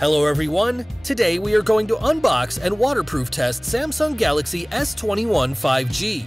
Hello everyone! Today we are going to unbox and waterproof test Samsung Galaxy S21 5G.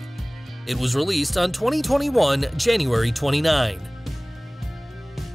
It was released on 2021 January 29.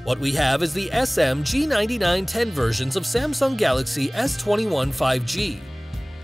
What we have is the SM G9910 versions of Samsung Galaxy S21 5G.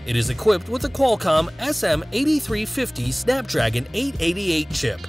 It is equipped with the Qualcomm SM8350 Snapdragon 888 chip.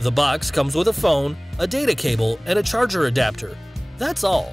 The box comes with a phone, a data cable, and a charger adapter. That's all.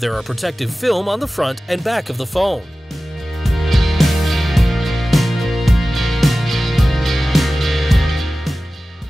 There are protective film on the front and back of the phone.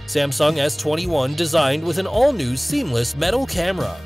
Samsung S21 designed with an all-new seamless metal camera.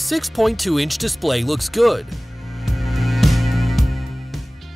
6.2-inch display looks good.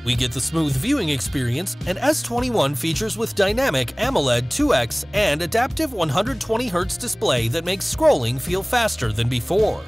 We get the smooth viewing experience and S21 features with dynamic AMOLED 2X and adaptive 120Hz display that makes scrolling feel faster than before.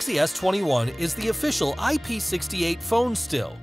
Galaxy S21 is the official IP68 phone still.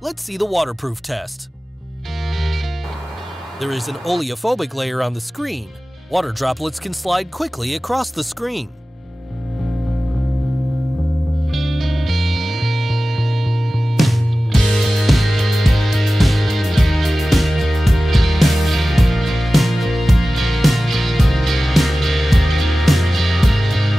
Let's see the waterproof test. There is an oleophobic layer on the screen. Water droplets can slide quickly across the screen.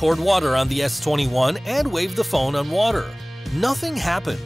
Poured water on the S21 and waved the phone on water. Nothing happened.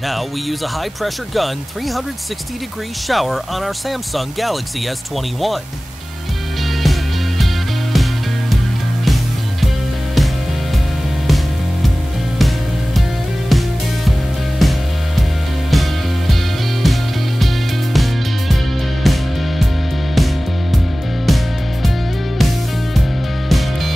Now we use a high pressure gun 360 degree shower on our Samsung Galaxy S21.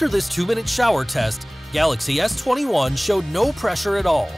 After this 2-minute shower test, Galaxy S21 showed no pressure at all.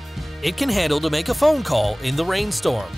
It can handle to make a phone call in the rainstorm.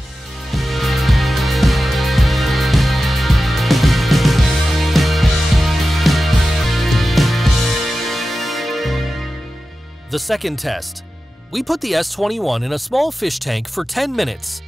The second test. We put the S21 in a small fish tank for 10 minutes.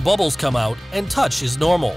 Bubbles come out, and touch is normal.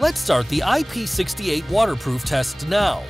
Let's start the IP68 waterproof test now.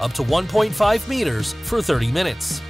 Up to 1.5 meters for 30 minutes.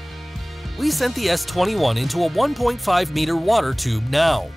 we sent the S21 into a 1.5 meter water tube now.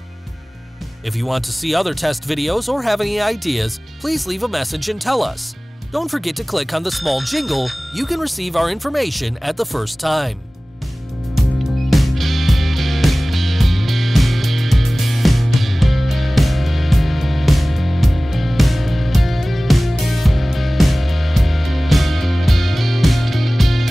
If you want to see other test videos or have any ideas, please leave a message and tell us. Don't forget to click on the small jingle, you can receive our information at the first time.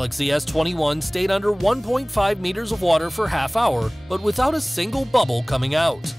Galaxy S21 stayed under 1.5 meters of water for half hour, but without a single bubble coming out.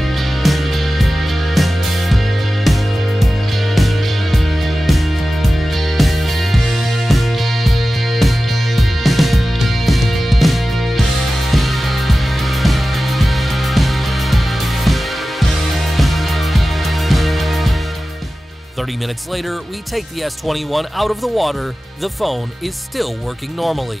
30 minutes later, we take the S21 out of the water. The phone is still working normally.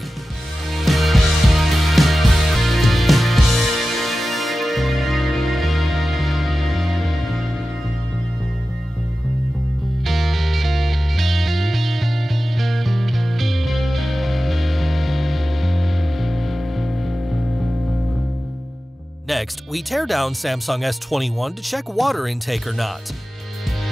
Next, we tear down Samsung S21 to check water intake or not.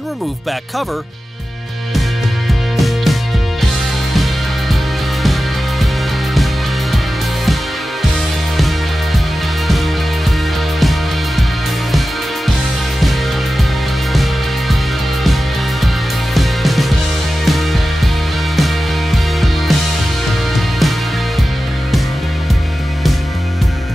And remove back cover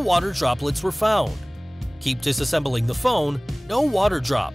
water droplets were found. Keep disassembling the phone, no water drop.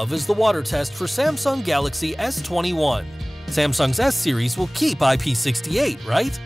Above is the water test for Samsung Galaxy S21. Samsung's S series will keep IP68, right?